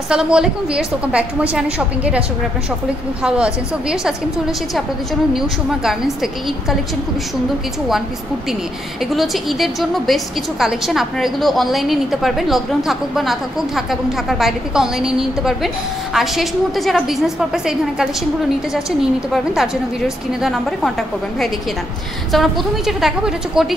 আসসালামু আলাইকুম viewers welcome back to my channel shopping gate আশা করি আপনারা সকলে খুবই ভালো আছেন। সো ভিয়ার্স আজকে আমি চলে এসেছি আপনাদের জন্য নিউ সুমার গার্মেন্টস থেকে। ঈদ কালেকশন খুবই সুন্দর কিছু ওয়ান পিস কুর্তি নিয়ে। এগুলো হচ্ছে ঈদের জন্য বেস্ট কিছু কালেকশন আপনারা এগুলো অনলাইনে নিতে পারবেন। লকডাউন থাকুক বা না থাকুক ঢাকা এবং ঢাকার বাইরে থেকে অনলাইনে নিয়ে নিতে পারবেন। আর শেষ মুহূর্তে যারা বিজনেস পারপাস এই ধরনের কালেকশনগুলো নিতে যাচ্ছে নিয়ে নিতে পারবেন। তার জন্য ভিডিওর স্ক্রিনে দেওয়া নাম্বারে কন্ট্যাক্ট করবেন। ভাই দেখিয়ে দেন। তো আমরা প্রথমেই যেটা দেখাবো এটা হচ্ছে কোটি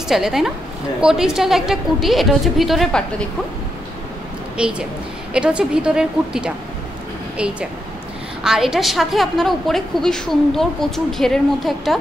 স্টাইলে তাই না? কোটি স্টাইলে একটা কুর্তি এটা হচ্ছে ভিতরের পাটটা দেখুন। এই যে এটা হচ্ছে ভিতরের কুর্তিটা। এই যে। আর এটার সাথে আপনারা উপরে খুবই সুন্দর প্রচুর ঘেরের মধ্যে একটা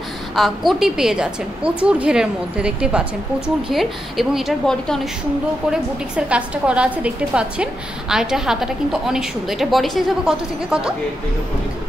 কোটি পেয়ে যাচ্ছেন। প্রচুর ঘেরের মধ্যে দেখতে পাচ্ছেন, প্রচুর ঘের এবং এটার বডিতে অনেক সুন্দর করে বুটিক্সের কাজটা করা আছে দেখতে পাচ্ছেন। আর এটা হাতাটা কিন্তু অনেক সুন্দর। এটা বডি সাইজ হবে কত থেকে কত?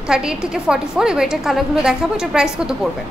থার্টি এইট থেকে ফর্টি ফোর এবার এটার কালারগুলো দেখাবো। এটার প্রাইস কত পড়বে?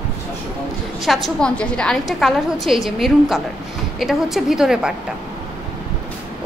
সাতশো পঞ্চাশ। এটা আরেকটা কালার হচ্ছে এই যে মেরুন কালার এটা হচ্ছে ভিতরে পাটটা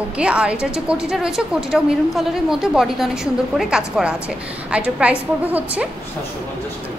ওকে, আর এটার যে কোটিটা রয়েছে, কোটিটাও মেরুন কালারের মধ্যে বডিতে অনেক সুন্দর করে কাজ করা আছে। আর এটার প্রাইস পড়বে হচ্ছে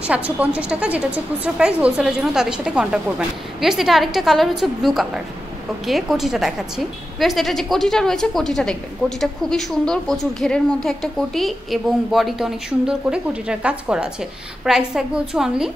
সাতশো পঞ্চাশ টাকা, যেটা হচ্ছে খুচরো প্রাইস হোলসেলের জন্য তাদের সাথে কন্ট্যাক্ট করবেন। বেশ এটা আরেকটা কালার হচ্ছে ব্লু কালার ওকে, কোটিটা দেখাচ্ছি। বেশ এটা যে কোটিটা রয়েছে, কোটিটা দেখবেন। কোটিটা খুবই সুন্দর, প্রচুর ঘেরের মধ্যে একটা কোটি এবং বডিতে অনেক সুন্দর করে কোটিটার কাজ করা আছে। প্রাইস থাকবে হচ্ছে অনলি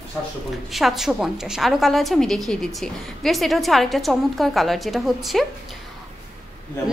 সাতশো পঞ্চাশ। আরও কালার আছে, আমি দেখিয়ে দিচ্ছি। বেশ এটা হচ্ছে আরেকটা চমৎকার কালার যেটা হচ্ছে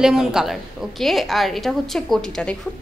লেমন কালার। ওকে আর এটা হচ্ছে কোটিটা দেখুন।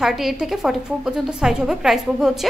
থার্টি এইট থেকে ফর্টি ফোর পর্যন্ত সাইজ হবে প্রাইস পড়বে হচ্ছে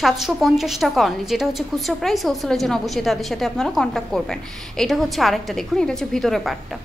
সাতশো পঞ্চাশ। টাকা অনলি যেটা হচ্ছে খুচরো প্রাইস হোলসেলের জন্য অবশ্যই তাদের সাথে আপনারা কন্ট্যাক্ট করবেন। এটা হচ্ছে আরেকটা দেখুন এটা হচ্ছে ভিতরে পার্টটা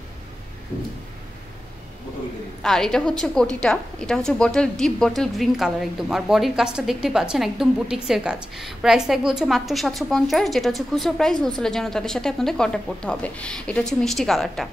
আর এটা হচ্ছে কোটিটা, এটা হচ্ছে bottle deep bottle green colour একদম। আর বডির কাজটা দেখতে পাচ্ছেন একদম বুটিক্সের কাজ। প্রাইস থাকবে হচ্ছে মাত্র সাতশো পঞ্চাশ, যেটা হচ্ছে খুচরো প্রাইস হোলসেলের জন্য তাদের সাথে আপনাদের কন্ট্যাক্ট করতে হবে। এটা হচ্ছে মিষ্টি কালারটা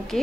ওকে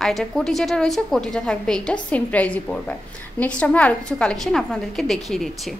আর এটা কোটি যেটা রয়েছে, কোটিটা থাকবে এইটা সেম প্রাইসই পড়বে। নেক্সট আমরা আরও কিছু কালেকশন আপনাদেরকে দেখিয়ে দিচ্ছি।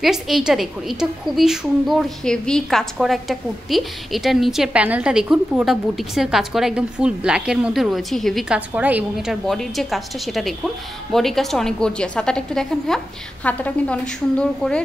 ফিয়ার্স এইটা দেখুন এটা খুবই সুন্দর হেভি কাজ করা একটা কুর্তি। এটার নিচের প্যানেলটা দেখুন পুরোটা বুটিক্সের কাজ করা একদম ফুল ব্ল্যাকের মধ্যে রয়েছে হেভি কাজ করা এবং এটার বডির যে কাজটা সেটা দেখুন বডির কাজটা অনেক গর্জিয়াস হাতাটা একটু দেখেন হ্যাঁ হাতাটা কিন্তু অনেক সুন্দর করে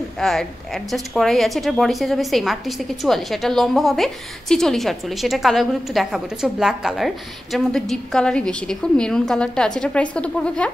অ্যাডজাস্ট করাই আছে। এটার বডি সাইজ হবে সেম আটত্রিশ থেকে চুয়াল্লিশ। এটা লম্বা হবে চিচল্লিশ আটচল্লিশ। এটা কালারগুলো একটু দেখাবো। এটা হচ্ছে ব্ল্যাক কালার এটার মধ্যে ডিপ কালারই বেশি। দেখুন মেরুন কালারটা আছে। এটার প্রাইস কত পড়বে ভ্যা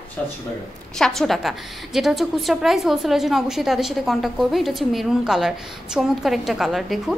সাতশো টাকা। যেটা হচ্ছে খুচরা প্রাইস হোলসেলের জন্য অবশ্যই তাদের সাথে কন্ট্যাক্ট করবে এটা হচ্ছে মেরুন কালার চমৎকার একটা কালার দেখুন।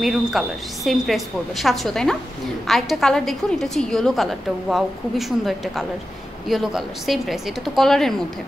মেরুন কালার সেম প্রেস করবে সাতশো তাই না? আরেকটা কালার দেখুন এটা হচ্ছে ইয়েলো কালারটা ওয়াও খুবই সুন্দর একটা colour yellow colour same price এটা তো কলারের মধ্যে।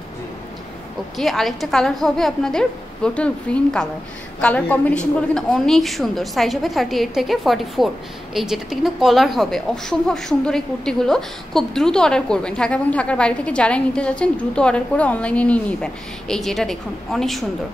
ওকে আরেকটা কালার হবে আপনাদের টোটাল গ্রিন কালার। কালার কম্বিনেশনগুলো কিন্তু অনেক সুন্দর। সাইজ হবে থার্টি এইট থেকে ফর্টি ফোর এই যেটাতে কিন্তু কলার হবে। অসম্ভব সুন্দর এই কুর্তিগুলো। খুব দ্রুত অর্ডার করবেন। ঢাকা এবং ঢাকার বাইরে থেকে যারাই নিতে যাচ্ছেন দ্রুত অর্ডার করে অনলাইনে নিয়ে নেবেন। এই যেটা দেখুন অনেক সুন্দর।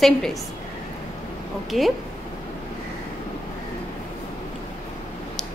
Same price okay.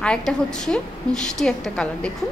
আরেকটা হচ্ছে মিষ্টি একটা কালার। দেখুন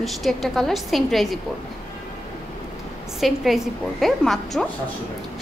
মিষ্টি একটা কালার সেম প্রাইসই পড়বে। সেম প্রাইসই পড়বে মাত্র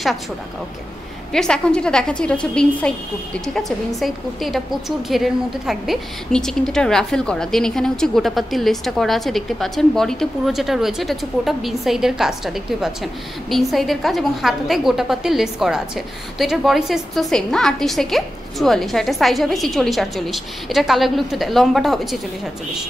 সাতশো টাকা। ওকে। প্লাস এখন যেটা দেখাচ্ছি এটা হচ্ছে বিন সাইড কুর্তি ঠিক আছে? বিন সাইড কুর্তি এটা প্রচুর ঘেরের মধ্যে থাকবে। নিচে কিন্তু এটা রাফেল করা। দেন এখানে হচ্ছে গোটাপাত্তির লেসটা করা আছে দেখতে পাচ্ছেন? বডিতে পুরো যেটা রয়েছে এটা হচ্ছে পুরোটা বিন সাইডের কাজটা দেখতে পাচ্ছেন? বিন সাইডের কাজ এবং হাতাতে গোটাপাত্তির লেস করা আছে। তো এটার বডি সাইজ তো সেম না? আটত্রিশ থেকে চুয়াল্লিশ আর এটা সাইজ হবে ছিচল্লিশ আটচল্লিশ। এটা কালারগুলো একটু লম্বাটা হবে ছিচল্লিশ আটচল্লিশ।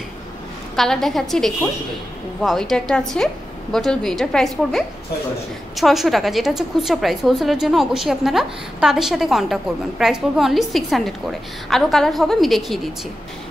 কালার দেখাচ্ছি দেখুন। ওয়াও এটা একটা আছে বটল গ্রিন এটার প্রাইস পড়বে ছয়শো টাকা যেটা হচ্ছে খুচরা প্রাইস হোলসেলের জন্য অবশ্যই আপনারা তাদের সাথে কন্ট্যাক্ট করবেন। প্রাইস পড়বে অনলি সিক্স হান্ড্রেড করে। আরও কালার হবে আমি দেখিয়ে দিচ্ছি।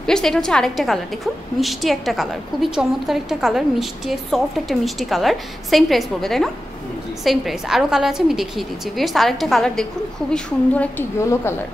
বেশ এটা হচ্ছে আরেকটা কালার দেখুন মিষ্টি একটা কালার খুবই চমৎকার একটা কালার মিষ্টি সফট একটা মিষ্টি কালার সেম প্রাইস পড়বে তাই না? সেম প্রাইস আরও কালার আছে আমি দেখিয়ে দিচ্ছি। বেশ আরেকটা কালার দেখুন খুবই সুন্দর একটা ইয়েলো কালার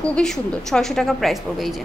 খুবই সুন্দর ছয়শো টাকা প্রাইস পড়বে এই যে।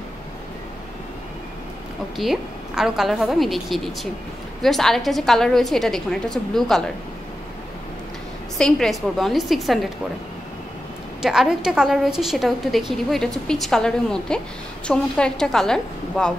ওকে আরও কালার হবে আমি দেখিয়ে দিচ্ছি। বিকজ আরেকটা যে কালার রয়েছে, এটা দেখুন, এটা হচ্ছে ব্লু কালার সেম প্রাইস পড়বে অনলি সিক্স হান্ড্রেড করে। এটা আরও একটা কালার রয়েছে, সেটাও একটু দেখিয়ে দিব। এটা হচ্ছে পিচ কালারের মধ্যে। চমৎকার একটা কালার বাউ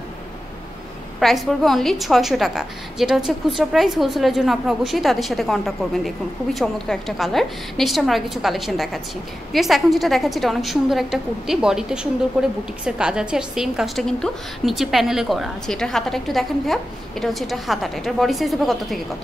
প্রাইস পড়বে অনলি ছয়শো টাকা। যেটা হচ্ছে খুচরা প্রাইস হোলসেলের জন্য আপনারা অবশ্যই তাদের সাথে কন্ট্যাক্ট করবেন। দেখুন, খুবই চমৎকার একটা কালার নেক্সট আমরা কিছু কালেকশন দেখাচ্ছি। প্লিজ এখন যেটা দেখাচ্ছি, এটা অনেক সুন্দর একটা কুর্তি। বডিতে সুন্দর করে বুটিক্সের কাজ আছে আর সেম কাজটা কিন্তু নিচে প্যানেলে করা আছে। এটার হাতাটা একটু দেখেন ভাইয়া। এটা হচ্ছে এটা হাতাটা। এটার বডি সাইজ হবে কত থেকে কত?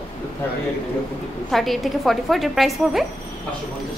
থার্টি এইট থেকে ফর্টি ফোর এটার প্রাইস পড়বে?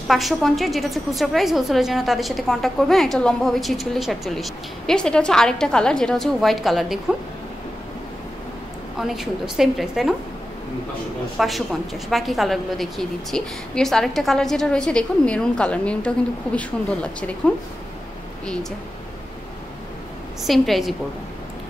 পাঁচশো পঞ্চাশ। যেটা হচ্ছে খুচরা প্রাইস হোলসেলের জন্য তাদের সাথে কন্ট্যাক্ট করবেন। একটা লম্বা হবে ছিচল্লিশ আটচল্লিশ ইয়েস এটা হচ্ছে আরেকটা কালার যেটা হচ্ছে হোয়াইট কালার দেখুন অনেক সুন্দর সেম প্রাইস তাই না? পাঁচশো পঞ্চাশ। বাকি কালারগুলো দেখিয়ে দিচ্ছি। বিয়ার্স আরেকটা কালার যেটা রয়েছে দেখুন মেরুন কালার মেরুনটাও কিন্তু খুবই সুন্দর লাগছে দেখুন। এই যে সেম প্রাইসই পড়বে।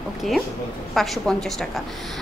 ওকে পাঁচশো পঞ্চাশ। টাকা।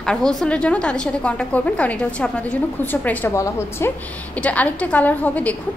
আর হোলসেলের জন্য তাদের সাথে কন্ট্যাক্ট করবেন কারণ এটা হচ্ছে আপনাদের জন্য খুচরো প্রাইসটা বলা হচ্ছে। এটা আরেকটা কালার হবে দেখুন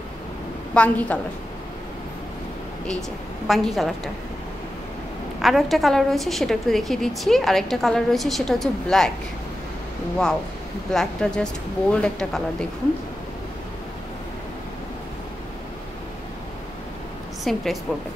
বাঙ্গি কালার এই যে বাঙ্গি কালারটা আরও একটা কালার রয়েছে, সেটা একটু দেখিয়ে দিচ্ছি। আর একটা কালার রয়েছে, সেটা হচ্ছে ব্ল্যাক ওয়াও ব্ল্যাকটা জাস্ট বোল্ড একটা কালার দেখুন। সেম প্রাইস পড়বে।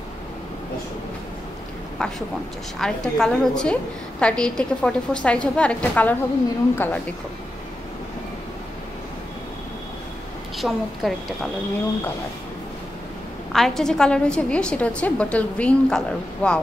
পাঁচশো পঞ্চাশ। আরেকটা কালার হচ্ছে থার্টি এইট থেকে ফর্টি ফোর সাইজ হবে, আরেকটা কালার হবে মেরুন কালার দেখো। চমৎকার একটা কালার মেরুন কালার আরেকটা যে কালার রয়েছে বিয়ে সেটা হচ্ছে বটল গ্রিন কালার ওয়াও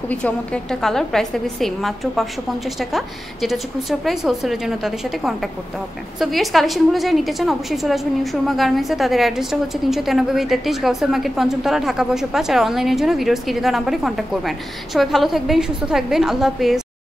খুবই চমৎকার একটা কালার প্রাইস থাকবে সেম মাত্র পাঁচশো পঞ্চাশ টাকা, যেটা হচ্ছে খুচরো প্রাইস হোলসেলের জন্য তাদের সাথে কন্ট্যাক্ট করতে হবে। সো বিয়ার্স কালেকশনগুলো যারা নিতে চান, অবশ্যই চলে আসবে নিউ শর্মা গার্মেন্টসে তাদের অ্যাড্রেসটা হচ্ছে তিনশো তিরানব্বই বাই তেত্রিশ গাউসার মার্কেট পঞ্চমতলা ঢাকা বসো পাঁচ আর অনলাইনের জন্য ভিডিওস কিনে দেওয়ার নাম্বারে কন্ট্যাক্ট করবেন। সবাই ভালো থাকবেন, সুস্থ থাকবেন। আল্লাহ হাফেজ।